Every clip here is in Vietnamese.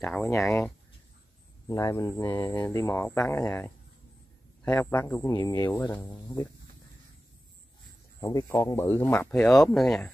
chào cả nhà nha, nay mình ờ, đi mò ốc đắng cả nhà thấy ốc đắng cũng nhiều nhiều quá nè không biết. Không biết con bự hay mập hay ốm nữa cả nhà,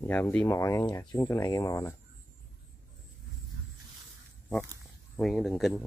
giờ mình đi mò nha nhà xuống chỗ này cái mò nè. Đó, nguyên cái đường kinh.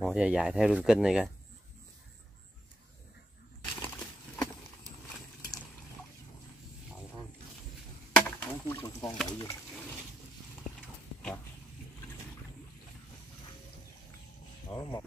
Mò dài dài theo đường kinh này kìa. Con bự vậy Đó, một.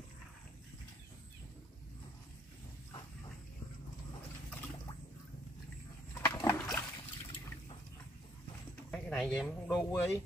Cái này về em không đu đi.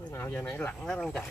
Cái nào giờ này lặn hết không trời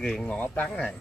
ghiền ngọt đắng này.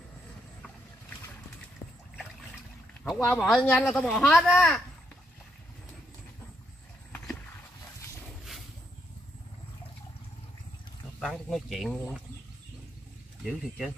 Không qua mọi nhanh là tao mò hết á. Ốc nói chuyện luôn. Dữ thiệt chứ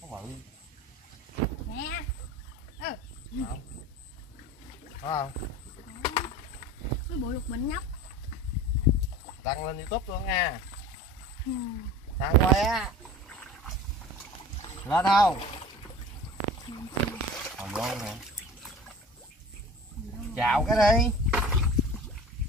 có bự nè có không cái bụi lục bình nhóc đăng lên youtube luôn nha. Ừ. đăng quay á lên không còn vô nè chào cái đi.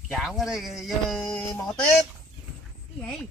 Chào cái đi mò tiếp. Cái gì?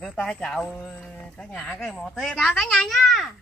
Đưa tay chào cả nhà cái mò tiếp. Chào cả nhà nha.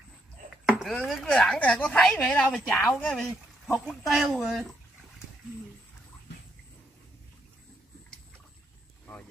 Đưa cái đẳng kìa có thấy vậy đâu mà chào cái bị hụt mất tiêu rồi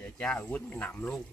rồi về cha quýnh nằm luôn.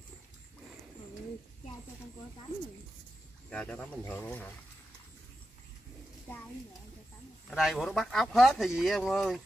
Ừ, cha cho con cô tắm rồi cha cho tắm bình thường luôn hả? Cha mẹ cho tắm ở đây bộ nó bắt ốc hết hay gì ông ơi?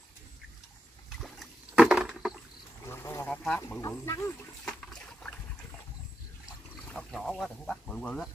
Nó có con ốc pháp bự bự. Ốc nhỏ quá đừng bắt bự bự á.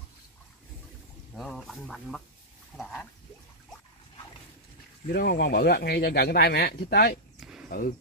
Đó, banh banh bắt nó đã. Dưới đó con bự á, ngay gần cái tay mẹ, chết tới. Ừ,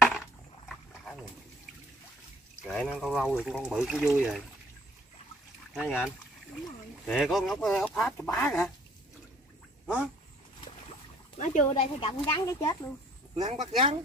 đã luôn kệ nó lâu lâu rồi con bự cũng vui rồi. Thấy nha anh? Kìa có con ốc pháp cho bá kìa. Nó chưa đây thì cầm gắn cái chết luôn? Gắn bắt gắn.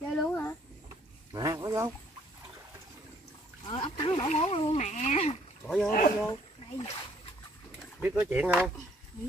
Chơi luôn hả? Nè có vô. Ờ ốc trắng đổ hố luôn nè. Bỏ vô bỏ vô. Đây. Biết nói chuyện không? Ừ.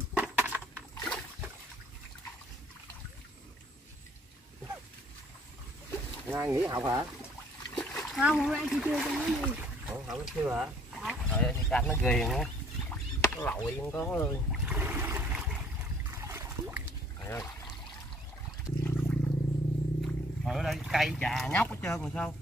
Nga nghỉ học hả? không hôm nay chị chưa cho nó đi. Ủa, học chưa hả? Trời ơi, canh nó ghiền á. Nó lội không có ơi Trời ơi. Rồi ở đây cây trà nhóc hết trơn rồi sao?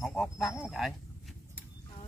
Không có ốc đắng hết trời?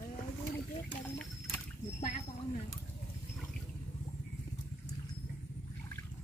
Ơi chú đi trước đây bắt được ba con nè.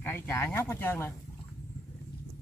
Cây trà nhóc hết trơn nè.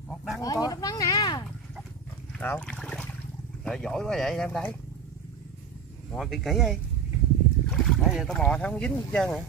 Ốc đắng không gì có ốc trắng nè Đâu? rồi giỏi quá vậy em đây. Mò kỹ kỹ đi. Nãy giờ tao mò sao không dính hết trơn nè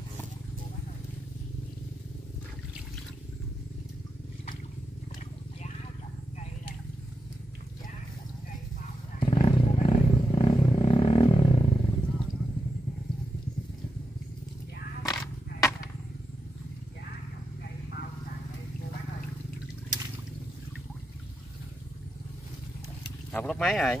Học lớp mấy rồi?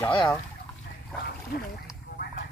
Giỏi không? cũng được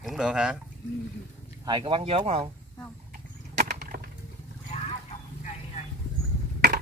Cũng được hả? Thầy có bắn vốn không?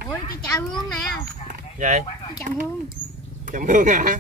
ôi cái trà hương nè Vậy? cái trà hương Trầm hương hả?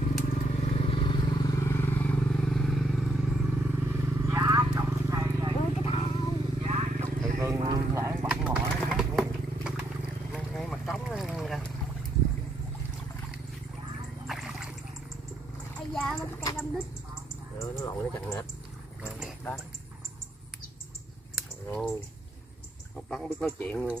biết nói chuyện luôn.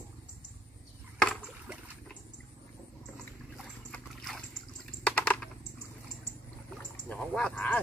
Nhỏ quá thả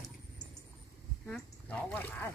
Hả? nhỏ quá thả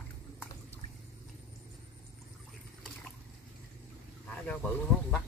thả cho bự nó không bắt.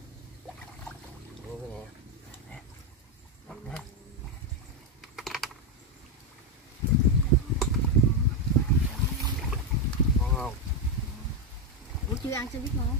Chưa ăn sao biết không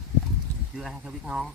chưa ăn sao biết ngon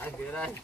Đây kìa đây.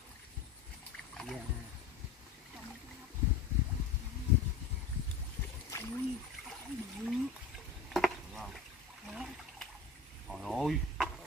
Trời ơi,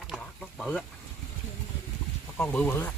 nhỏ bắt bự á. Bắt con bự bự á.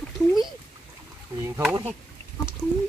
ốc thúi Nhìn thúi. ốc thúi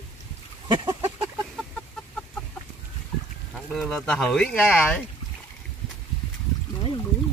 Hắn đưa lên ta hửi ra rồi. mở lên mũi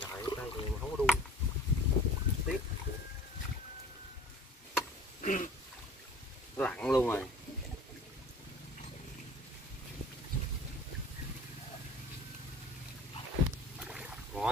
Trời ơi, tay thì mà không có đu. Tiếp. Lặn luôn rồi.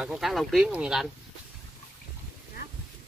Có cá lâu kiến không vậy anh?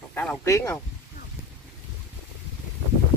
Có cá lâu kiến không?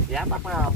giá bắt nó không?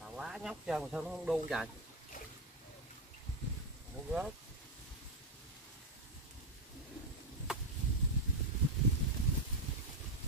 Mà quá nhóc trơn mà sao nó không đu trời? Không rớt.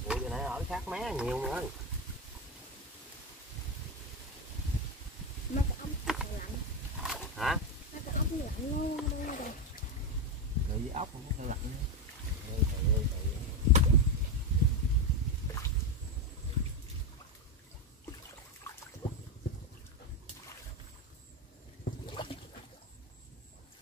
Ủa giờ nãy ở sát mé nhiều nữa. nó có ốc ốc lạnh Hả? nó có ốc lạnh luôn luôn rồi rồi với ốc nó sẽ lặn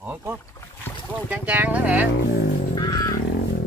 Ủa có có con trang trang nữa nè.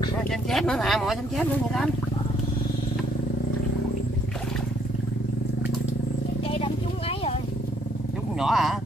Có con trang chép nữa nè, mọi trang chép nữa người cái cây đâm trúng ấy rồi con nhỏ hả?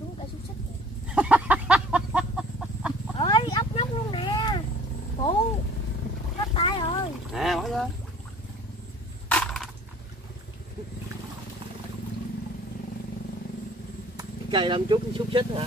trúng cây xúc xích ơi ốc nhóc luôn nè phụ hết tay rồi Nè, bỏ vô. Cây đâm chút xúc xích hả?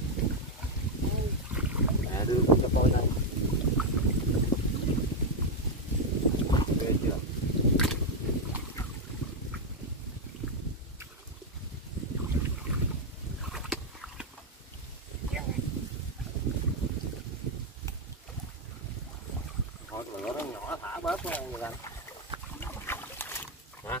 Hả?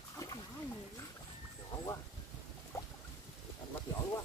Nhỏ quá. Anh mắt giỏi quá.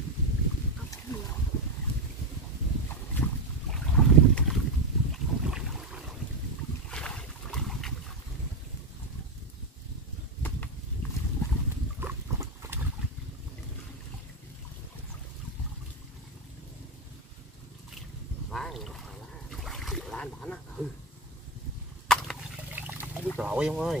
lội không ơi.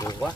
Buồn quá.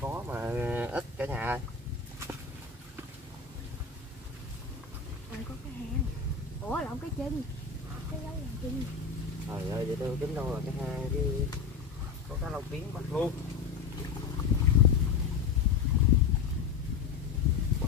Có mà ít cả nhà ơi. Ủa, là ông cái chân. Cái dấu làm chân trời ơi vậy tôi tính đâu là cái hang chứ có cá lau kiến bắt luôn.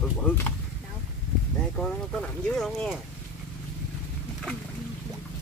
Bự bự đây coi nó có nằm dưới không nha.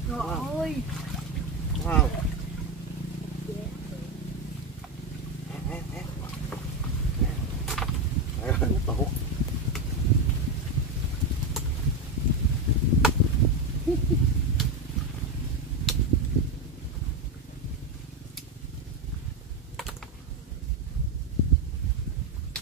Trời ơi. Đúng không Nè, nè, nè. Trời ơi, nó tụt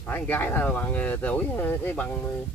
phải con gái là bằng ờ, tuổi ờ, cái bằng ờ,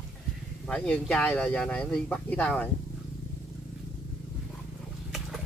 phải như con trai là giờ này đi bắt với tao rồi.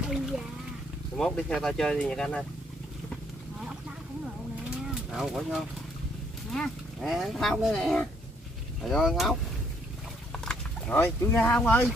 Mai mốt đi theo tao chơi đi nhật anh ơi Rồi ốc đá khổng lồ nè. đâu có không Nè. nè thao nữa nè rồi rồi ngốc rồi chú ra không ơi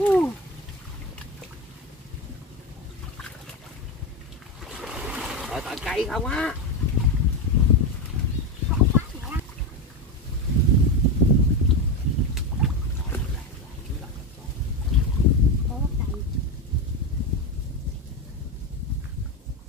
Uh. rồi cao quá.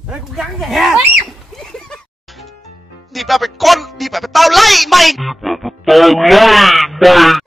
Đây con gắn kìa. Đi bà phải con, đi bà phải tao lay tao lay mày.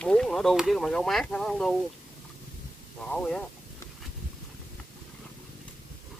Rau muống nó đu chứ mà rau mát nó không đu. Ngộ vậy á.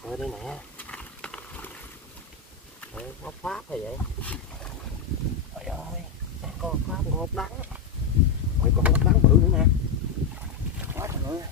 Rồi đây nè Ê, ốc pháp hay vậy? Trời ơi con pháp con ốc đắng. Rồi còn ốc đắng bự nữa nè. Quá trời ơi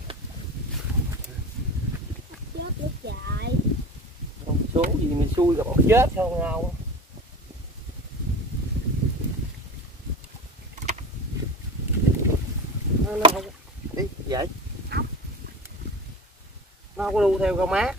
Chết lúc chạy. Không số gì mình xui gặp ốc chết không không nó, nó không đi vậy nó không có đu theo con mát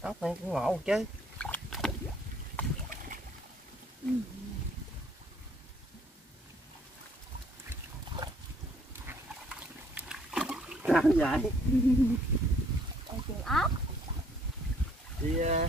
ốc này cũng ngộ chứ sao vậy ốc. đi ờ,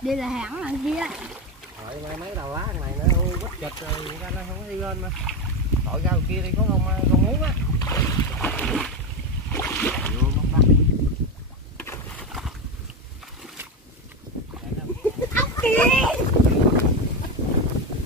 Đi là hẳn là kia. Rồi mấy mấy đầu lá này nó quýt chịch rồi người ta nó không có đi lên mà. Tội ra kia đi có con con muốn á. Vô con bắt.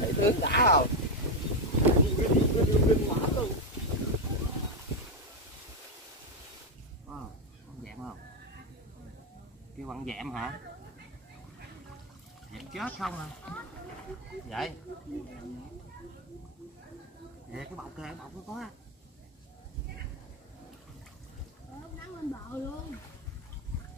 Thấy tướng đã không? Ờ, con dẹm không? Kêu bằng dẹm hả? Dẹm chết không à? Vậy? Cái bọc nó có. Ốc đá lên bờ luôn.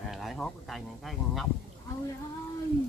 Nè lại hốt cái cây này cái nhóc. Ôi ơi.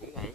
Dữ vậy?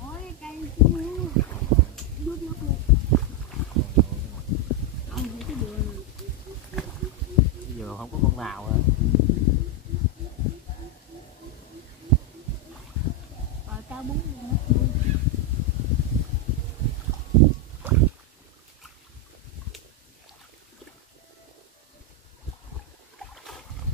Ôi cây kia. Bước mất luôn. Ông thấy cái bừa này. Bây giờ không có con nào rồi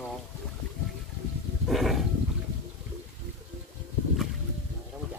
ngon đóng chả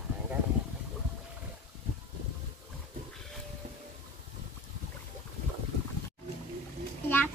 cái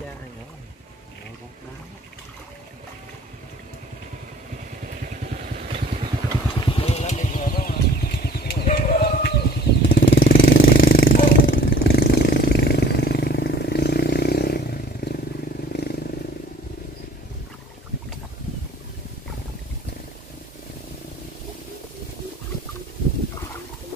dạ con nhỏ Ngon con cá. Đây là cái ngựa đó mà.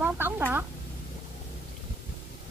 ông chó rồi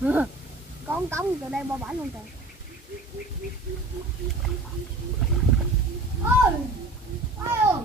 con cống rồi từ đây bao bãi luôn kìa. Ôi quay ơi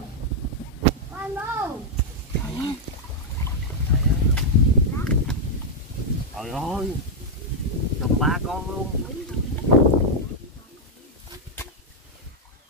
quay đâu Trời ơi Đồng ba con luôn.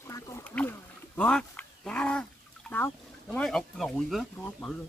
Ba con khổng lồ Đó Cá đó đâu? Nó mới ốc ngồi rớt con ốc bự luôn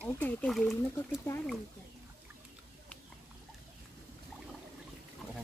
ủa cây cây gì nó có cái cá đây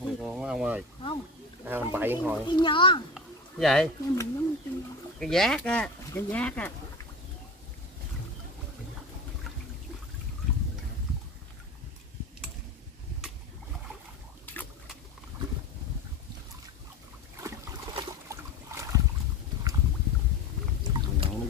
được con ông ơi. Không. Mình bậy hồi cái nho Vậy cái giác á Cái giác á.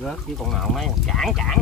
Rớt chứ con nào mấy. Cản cản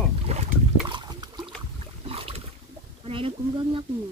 ở đây nó cũng rớt nhất nè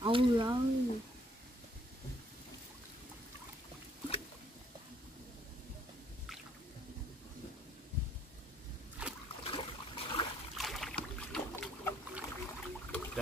ôi ơi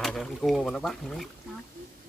ơi con cua mà nó bắt nữa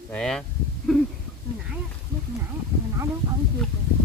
nè hồi nãy á lúc hồi nãy á, hồi nãy lúc ông chưa kìa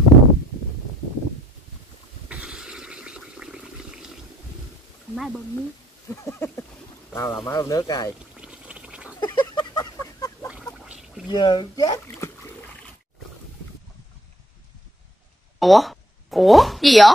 mai bơm nước tao là má ôm nước rồi giờ chết Ủa? Ủa? Gì vậy?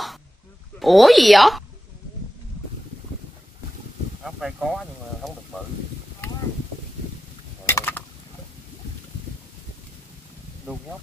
Ủa gì vậy? ốc đây có nhưng mà không được bự đu nhóc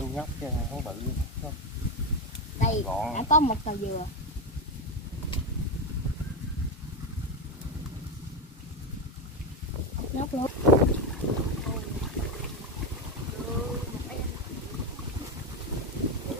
đu nhóc chứ không bự. Đây Gọn. đã có một tàu dừa. Nhóc luôn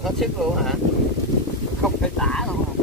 hết sức luôn hả? Không thể tả luôn. hả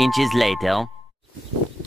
inches later.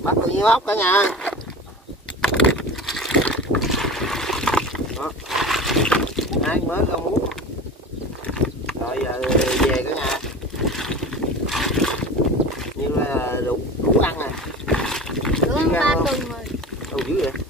Bắt con nhiêu ốc cả nhà. Đó. Ai mới không muốn. Rồi giờ về cả nhà. Như là đủ đủ ăn à. nè. Đủ ăn ba tuần rồi. Đâu dữ vậy?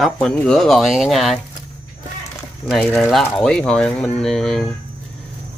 Ốc mình rửa rồi cả nhà này là lá ổi hồi mình ờ,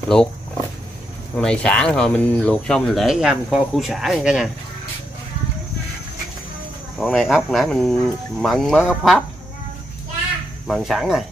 luộc. Con này xả hồi mình luộc xong mình để ra mình kho củ xả nha cả nhà. Con này ốc nãy mình mận mới ốc pháp. Mận sẵn rồi.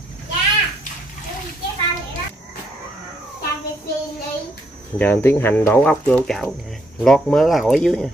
Giờ mình tiến hành đổ ốc vô chảo. Lót mớ lá ổi dưới nha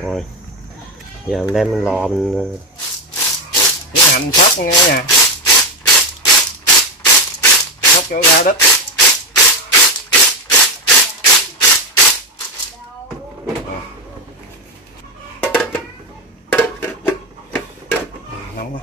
rồi giờ mình đem mình lò mình ờ, tiến hành sóc nghe nha sóc chỗ ra đất nóng quá.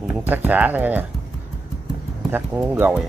Mình cắt xả thôi cả cắt cũng muốn rồi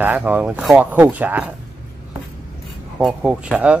cắt xả thôi kho khô xả. Kho khô xả.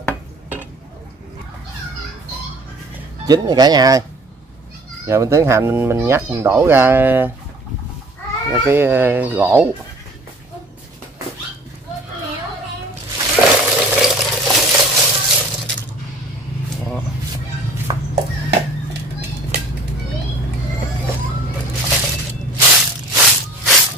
Chín rồi cả nhà ơi. Giờ mình tiến hành mình, mình nhắc mình đổ ra ra cái ờ, gỗ.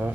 Đó.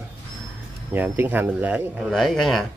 giờ em tiến hành mình lễ mình lễ cả nhà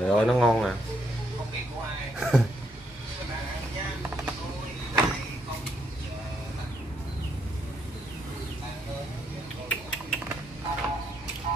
trời ơi nó ngon à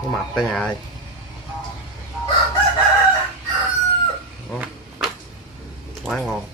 có mặt cả nhà ơi Đó. quá ngon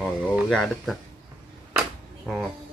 trời ơi ra đít à ngon không?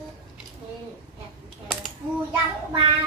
Ba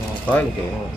Ngon tới một chuyện luôn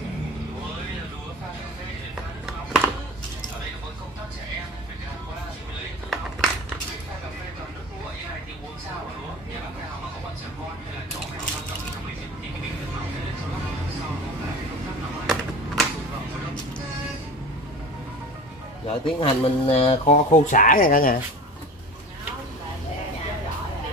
Rồi tiến hành mình ờ, kho khô xả nha cả nhà.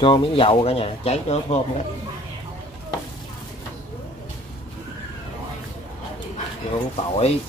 Cho miếng dầu cả nhà, cháy cho thơm đó. Rồi tỏi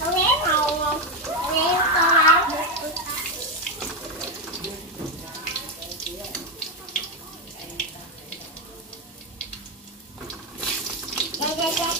con bé màu không con bé con vàng này. Mẹ mẹ con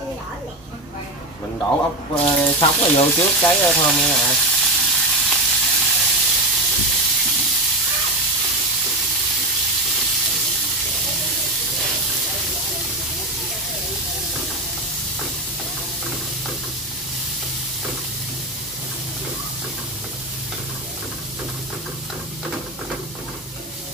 xin lỗi mẹ Mình đổ ốc ờ, sống rồi vô trước cái ờ, thơm nữa nè.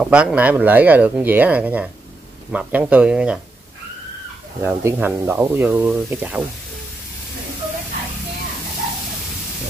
ốc đắng nãy mình lấy ra được con dĩa nè cả nhà. Mập trắng tươi cả nhà. Giờ mình tiến hành đổ vô cái chảo.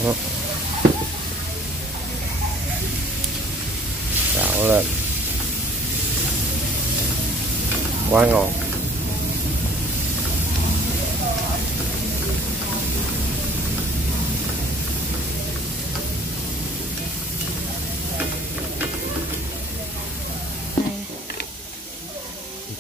Đó. chảo lên. Quá ngon.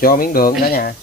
Cho miếng đường cả nhà.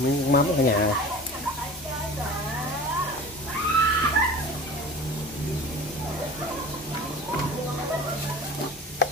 Miếng mắm cả nhà.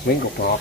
Miếng bột ngọt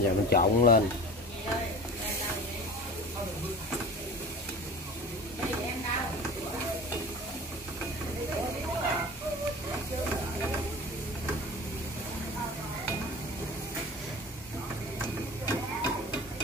giờ mình trộn lên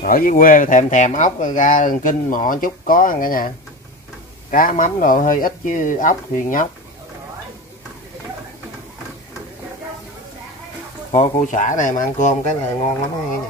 ở dưới quê, thèm thèm ốc ra kinh mọ chút, có cả nhà. Cá mắm rồi hơi ít chứ ốc thì nhóc. Khô khô xả này mà ăn cơm cái này ngon lắm nghe nè.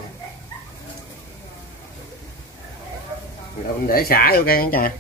Nhà Rồi mình để xả vô cây nha nhà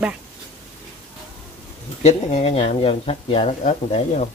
Ba. chín nghe cả đất ớt mình để vô.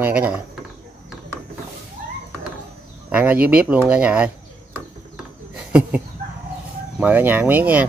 Ngon nha nghe cả nhà. Ăn ở dưới bếp luôn cả nhà ơi. Mời cả nhà ăn miếng nha.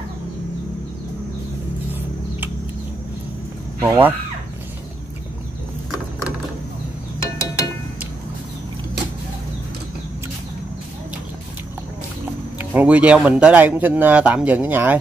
Ngon quá. Video mình tới đây cũng xin ờ, tạm dừng cả nhà ơi.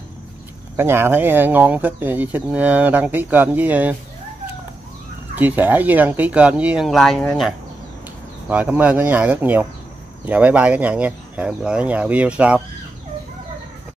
Cả nhà thấy ờ, ngon, thích thì xin ờ, đăng ký kênh với chia sẻ với đăng ký kênh với like cả nhà. Rồi, cảm ơn cả nhà rất nhiều. Và bye bye cả nhà nha. Hẹn gặp lại cả nhà video sau.